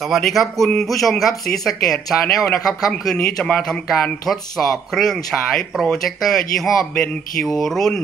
สวัสดีครับคุณผู้ชมครับศรีสะเกษ Channel นะครับค่ำคืนนี้จะมาทำการทดสอบเครื่องฉายโปรเจคเตอร์ยี่ห้อ BenQ รุ่น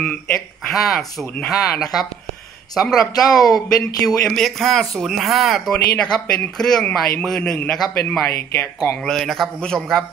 MX 505นะครับสำหรับเจ้า BenQ MX 505ตัวนี้นะครับเป็นเครื่องใหม่มือหนึ่งนะครับเป็นใหม่แกะกล่องเลยนะครับคุณผู้ชมครับ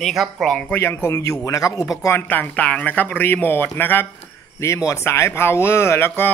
นี่ครับกล่องก็ยังคงอยู่นะครับอุปกรณ์ต่างๆนะครับรีโมทนะครับรีโมทสาย power แล้วก็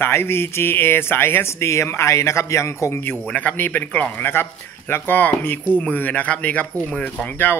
สาย VGA สาย HDMI นะครับยังคงอยู่นะครับนี่เป็นกล่องนะครับ แล้วก็มีคู่มือนะครับนี่ครับคู่มือของเจ้า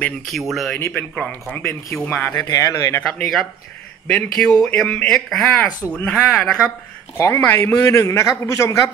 BenQ เลยนี่เป็นกล่องของ BenQ มาแท้ๆเลยนะครับนี่ครับ BenQ MX 505นะครับของใหม่มือหนึ่งนะครับคุณผู้ชมครับ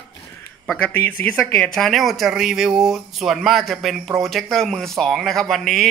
ปกติศรีสะเกษ Channel จะรีวิวส่วนมากจะเป็นโปรเจคเตอร์มือ2นะครับวันนี้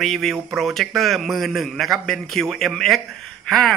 รีวิวโปรเจคเตอร์มือหนึ่งนะครับ BenQ MX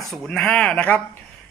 505นะครับ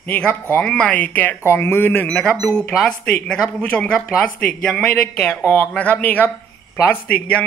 นี่ครับของใหม่แกะกล่องมือหนึ่งนะครับ ดูพลาสติกนะครับคุณผู้ชมครับพลาสติกยังไม่ได้แกะออกนะครับนี่ครับพลาสติกยัง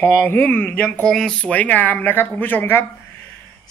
ห่อหุ้มยังคงสวยงามนะครับคุณผู้ชมครับ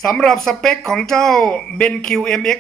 สำหรับสเปคของเจ้า BenQ MX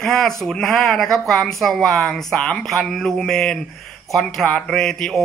505นะครับความสว่าง 3,000 ลูเมนคอนทราสเรติโอ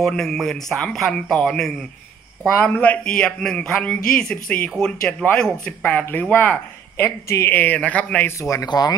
13,000 ต่อ 1 ความละเอียด 1024คูณ768 หรือว่า XGA นะครับในส่วนของ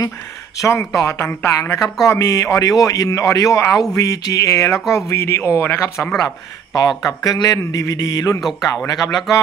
ช่องต่อต่างๆนะครับ ก็มี Audio In Audio Out VGA แล้วก็วิดีโอนะครับสำหรับต่อกับเครื่องเล่น DVD รุ่นเก่าๆนะครับ แล้วก็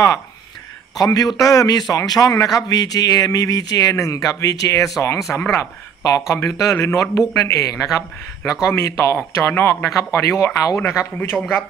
คอมพิวเตอร์มี 2 ช่องนะครับ VGA มี VGA 1 กับ VGA 2สำหรับต่อคอมพิวเตอร์หรือโน้ตบุ๊กนั่นเองนะครับ แล้วก็มีต่อออกจอนอกนะครับ Audio Out นะครับคุณผู้ชมครับ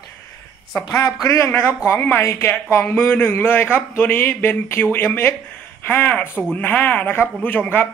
สภาพเครื่องนะครับของใหม่แกะกล่องมือหนึ่งเลยครับ ตัวนี้เป็น QMX 505 นะครับคุณผู้ชมครับ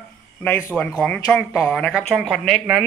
ในส่วนของช่องต่อนะครับ ช่อง Connect นั้น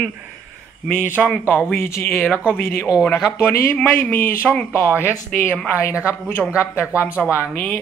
มีช่องต่อ VGA แล้วก็วิดีโอนะครับ ตัวนี้ไม่มีช่องต่อ HDMI นะครับคุณผู้ชมครับ แต่ความสว่างนี้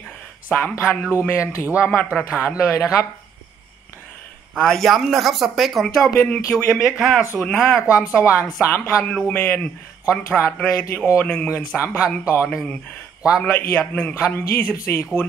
3,000 ลูเมนถือว่ามาตรฐานเลยนะครับย้ำนะครับ สเปคของเจ้าเป็น QMX 505 ความสว่าง 3,000 ลูเมน contrast ratio 13,000 ต่อ 1 ความละเอียด 1024คูณ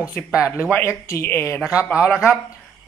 768 หรือว่า XGA นะครับ เอาละครับ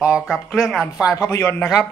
ต่อกับเครื่องอ่านไฟล์ภาพยนตร์นะครับ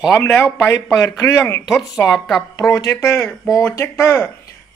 พร้อมแล้วไปเปิดเครื่องทดสอบกับโปรเจคเตอร์โปรเจคเตอร์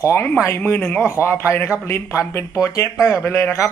ของใหม่มือหนึ่งขออภัยนะครับ ลิ้นพันเป็นโปรเจคเตอร์ไปเลยนะครับ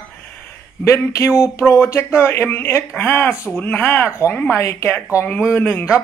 BenQ Projector MX 505ของใหม่แกะกล่องมือหนึ่งครับ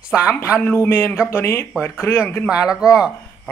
3,000 ลูเมนครับตัวนี้เปิดเครื่องขึ้นมาแล้วก็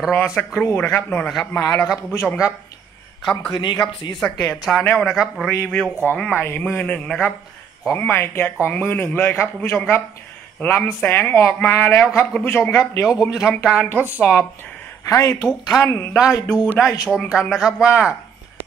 รอสักครู่นะครับนั่นแหละครับมาแล้วครับคุณผู้ชมครับค่ำคืนนี้ครับสีสเกตชาแนลนะครับรีวิวของใหม่มือหนึ่งนะครับ ของใหม่แกะกล่องมือหนึ่งเลยครับคุณผู้ชมครับลำแสงออกมาแล้วครับคุณผู้ชมครับ เดี๋ยวผมจะทำการทดสอบให้ทุกท่านได้ดูได้ชมกันนะครับว่า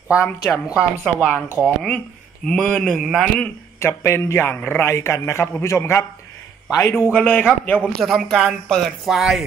ความแจ่มความสว่างของมือหนึ่งนั้นจะเป็นอย่างไรกันนะครับคุณผู้ชมครับ ไปดูกันเลยครับ เดี๋ยวผมจะทำการเปิดไฟล์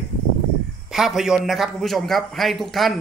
ภาพยนตร์นะครับคุณผู้ชมครับ ให้ทุกท่าน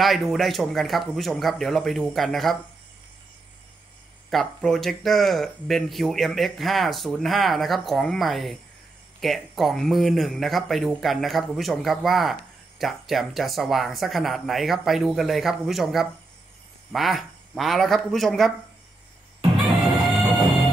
ได้ดูได้ชมกันครับคุณผู้ชมครับ เดี๋ยวเราไปดูกันนะครับ กับโปรเจคเตอร์ BenQ MX 505นะครับของใหม่แกะกล่องมือหนึ่งนะครับ ไปดูกันนะครับคุณผู้ชมครับว่าจะแจ่มจะสว่างสักขนาดไหนครับ ไปดูกันเลยครับคุณผู้ชมครับ มามาแล้วครับคุณผู้ชมครับ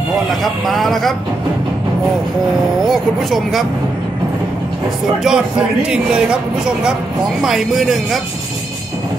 น่นแหละครับมาแล้วครับ โอ้โหคุณผู้ชมครับ สุดยอดของจริงเลยครับคุณผู้ชมครับ ของใหม่มือหนึ่งครับ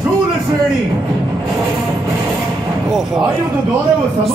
โอ้โห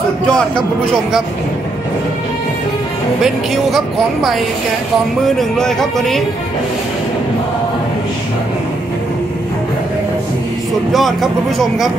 สุดยอดครับคุณผู้ชมครับ เป็นคิวครับของใหม่แกะกล่องมือหนึ่งเลยครับตัวนี้ สุดยอดครับคุณผู้ชมครับ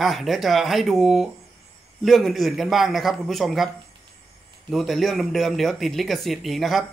อะเดี๋ยวจะให้ดูเรื่องอื่นๆกันบ้างนะครับคุณผู้ชมครับ ดูแต่เรื่องเดิมๆเดี๋ยวติดลิขสิทธิ์อีกนะครับ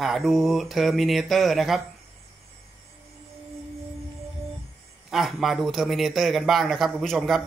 อ่าดู Terminator นะครับ อะ มาดู Terminator กันบ้างนะครับคุณผู้ชมครับ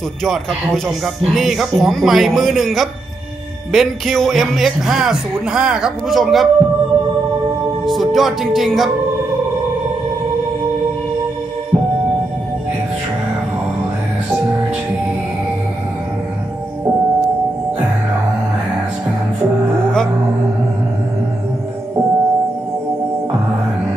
สุดยอดครับคุณผู้ชมครับ นี่ครับของใหม่มือหนึ่งครับเบนคิว MX 505ครับคุณผู้ชมครับ สุดยอดจริง ๆ ครับ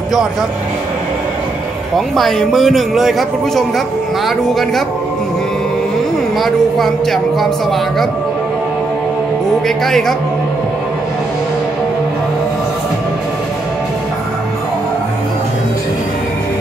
สุดยอดครับ ของใหม่มือหนึ่งเลยครับคุณผู้ชมครับ มาดูกันครับมาดูความแจ่มความสว่างครับ ดูใกล้ๆครับ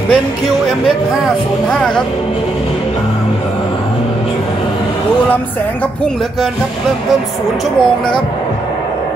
เป็น QMX 505 ครับ ดูลำแสงครับพุ่งเหลือเกินครับ เริ่มต้นศูนย์ชั่วโมงนะครับ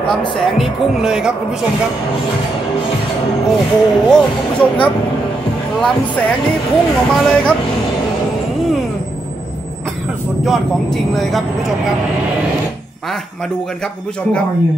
ลำแสงนี้พุ่งเลยครับคุณผู้ชมครับ โอ้โหคุณผู้ชมครับลำแสงนี้พุ่งออกมาเลยครับอืมสุดยอดของจริงเลยครับคุณผู้ชมครับ มามาดูกันครับคุณผู้ชม Who ครับ are you?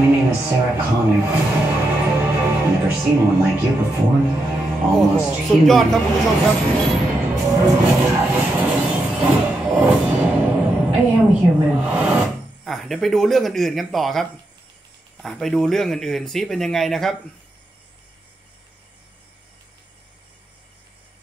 My name is Sarah Connor. Never seen one like you before. โอ้โห Almost สุดยอด human. ครับคุณผู้ชมครับ I am human. อะเดี๋ยวไปดูเรื่องอื่นๆกันต่อครับ อะไปดูเรื่องอื่นๆซิเป็นยังไงนะครับ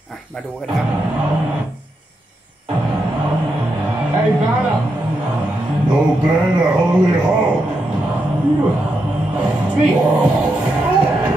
อะมาดูกันครับ Hey, Vanna! No banner, only hope. It's me!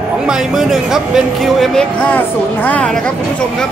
ของใหม่มือหนึ่งครับเป็น QMX 505 นะครับ คุณผู้ชมครับ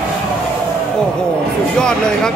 โอ้โห สุดยอดเลยครับ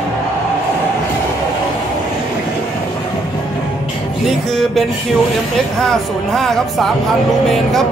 นี่คือเบน QMX 505ครับ 3,000 ลูเมนครับ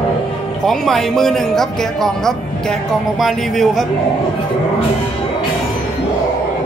ของใหม่มือหนึ่งครับ แกะกล่องครับ แกะกล่องออกมารีวิวครับ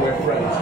We're friends.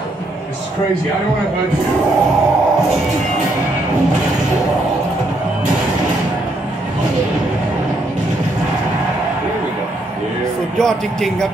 This is crazy. I don't want to hurt you. สุดยอดจริงๆครับ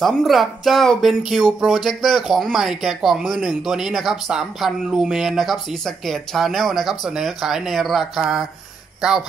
สำหรับเจ้า BenQ โปรเจคเตอร์ของใหม่แกะกล่องมือหนึ่งตัวนี้นะครับ 3,000 ลูเมนนะครับ สีสเกตชาแนลนะครับ เสนอขายในราคา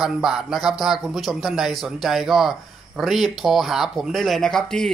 9,000 บาทนะครับ ถ้าคุณผู้ชมท่านใดสนใจก็รีบโทรหาผมได้เลยนะครับ ที่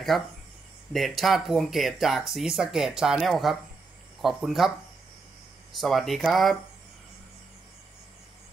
0815851998 ครับ เดชชาติพวงเกตจากสีสเกตชาแนลครับ ขอบคุณครับ สวัสดีครับ